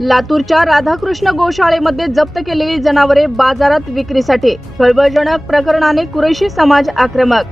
लातूरच्या राधाकृष्ण गोशाळेमध्ये जप्त केलेली जनावरे बाजारात विक्रीसाठी खळबळजनक प्रकरणाने कुरेशी समाज आक्रमक.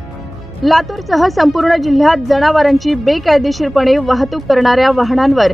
लातूरसह संपूर्ण जिल्ह्यात जनावरांची बेकायदेशीरपणे वाहतूक करणाऱ्या वाहनांवर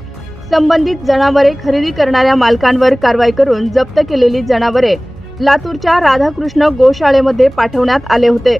संबंधित जनावरे खरेदी करणाऱ्या मालकांवर कारवाई करून जप्त केलेली जनावरे लातूरच्या राधाकृष्ण गोशाळेमध्ये पाठवण्यात आले होते.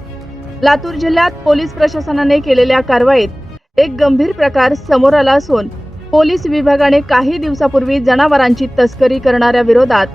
लातूर जिल्ह्यात पोलीस प्रशासनाने केलेल्या कारवाईत एक गंभीर प्रकार समोर आला असून पोलीस विभागाने काही दिवसापूर्वी जनावरांची तस्करी करणाऱ्या विरोधात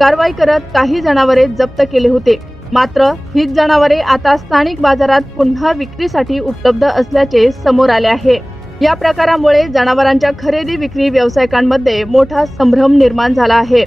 कारवाई करत काही जनावरे जप्त केले होते. मात्र हीच जनावरे आता स्थानिक बाजारात पुन्हा विक्रीसाठी उपलब्ध असल्याचे समोर आले आहे. या प्रकारामुळे जनावरांच्या खरेदी विक्री व्यावसायिकांमध्ये मोठा संभ्रम निर्माण झाला आहे.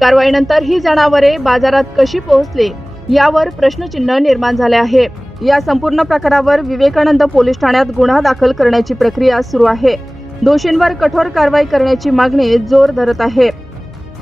कारवाईनंतर ही जनावरे बाजारात कशी पोहोचली यावर प्रश्नचिन्ह निर्माण झाले आहे. या संपूर्ण प्रकारावर विवेकानंद पोलीस ठाण्यात गुन्हा दाखल करण्याची प्रक्रिया सुरू आहे. दोषींवर कठोर कारवाई करण्याची मागणी जोर धरत आहे.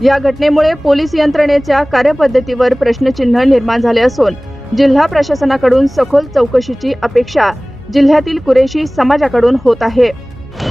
या घटनेमुळे पोलीस यंत्रणेच्या कार्यपद्धतीवर प्रश्नचिन्ह निर्माण झाले असून जिल्हा प्रशासनाकडून सखोल चौकशीची अपेक्षा जिल्ह्यातील कुरेशी समाजाकडून होत आहे.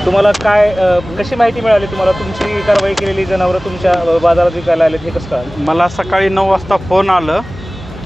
तुम्हाला काय कशी माहिती मिळाली तुम्हाला? तुमची कारवाई केलेली जनावरं तुमच्या बाजारात विकायला आलेत हे कसं मला सकाळी नऊ वाजता फोन आलं.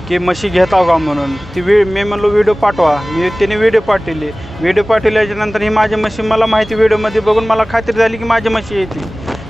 की म्हशी घेत आहो का म्हणून? ती वी मी म्हणलो व्हिडिओ पाठवा. मी त्याने व्हिडिओ पाठवले. व्हिडिओ पाठवल्याच्यानंतर ही माझी म्हशी मला माहिती व्हिडिओमध्ये बघून मला खात्री झाली की माझी म्हशी येते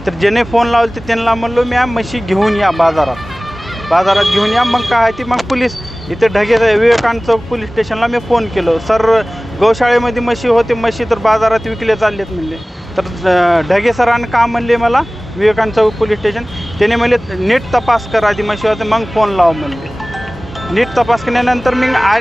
तर ज्याने फोन लावले ते त्यांना म्हणलो मी म्हशी घेऊन या बाजारात. बाजारात घेऊन या. मग काय आहे ती? मग पोलीस इथे ढगे विवेकानंद चौक पोलीस स्टेशनला मी फोन केलो. सर गौशाळेमध्ये म्हशी होते. म्हशी तर बाजारात विकले चाललेत म्हणले. तर ढगे सरांनी का म्हणले मला? Vivekananda Chowk police station. त्याने म्हणले नीट तपास करा आधी म्हशी होते मग फोन लाव म्हणले. नीट तपास केल्यानंतर मी आ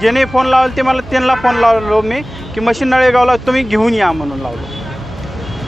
ज्याने फोन लावला ते मला त्यांना फोन लावलो मी की म्हशी नळेगावला तुम्ही घेऊन या म्हणून लावलो.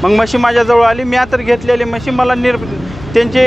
मग म्हशी माझ्याजवळ आली मी आता घेतलेली म्हशी मला निर त्यांची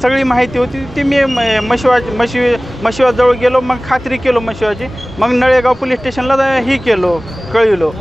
सगळी माहिती होती ती मी मशिवा म्हशीवा म्हशी गेलो मग खात्री केलो मशिवाची. मग नळेगाव पोलीस स्टेशनला ही केलो कळविलो.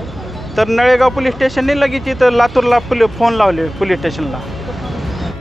तर नळेगाव पोलीस स्टेशनने लगेच इथं लातूरला पुली फोन लावले पोलीस स्टेशनला.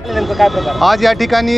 आज या ठिकाणी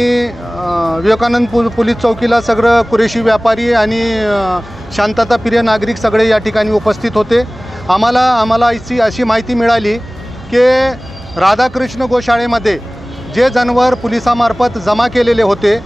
विवेकानंद पो पोलीस चौकीला सगळं कुरेशी व्यापारी आणि शांतता शांतताप्रिय नागरिक सगळे या ठिकाणी उपस्थित होते. आम्हाला आम्हाला अशी अशी माहिती मिळाली की राधाकृष्ण गोशाळेमध्ये जे जनावर पोलिसामार्फत जमा केलेले होते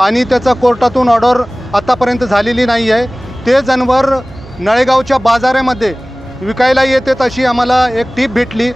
आणि त्याचा कोर्टातून ऑर्डर आत्तापर्यंत झालेली नाही आहे ते जनावर नळेगावच्या बाजारामध्ये विकायला येते तशी आम्हाला एक टीप भेटली.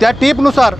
त्या टीपनुसार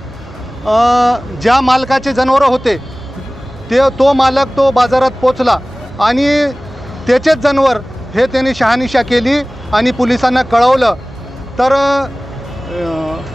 ज्या मालकाचे जनावरं होते ते तो मालक तो बाजारात पोचला आणि त्याचेच जनावर हे त्याने शहानिशा केली आणि पोलिसांना कळवलं. तर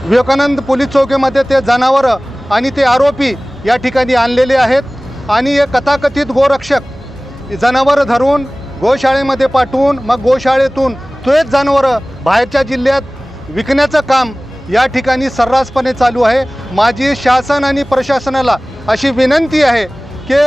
विवेकानंद पोलीस चौकीमध्ये ते जनावरं आणि ते आरोपी या ठिकाणी आणलेले आहेत आणि हे कथाकथित गोरक्षक जनावरं धरून गोशाळेमध्ये पाठवून मग गोशाळेतून तोच जनावरं बाहेरच्या जिल्ह्यात विकण्याचं काम या ठिकाणी सर्रासपणे चालू आहे. माझी शासन आणि प्रशासनाला अशी विनंती आहे की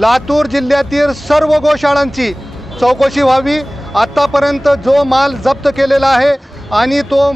लातूर जिल्ह्यातील सर्व गोशाळांची चौकशी व्हावी. आत्तापर्यंत जो माल जप्त केलेला आहे आणि तो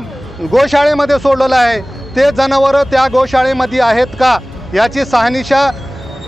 गोशाळेमध्ये सोडलेला आहे ते जनावरं त्या गोशाळेमध्ये आहेत का याची सहानिशा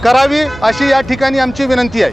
करावी अशी या ठिकाणी आमची विनंती आहे.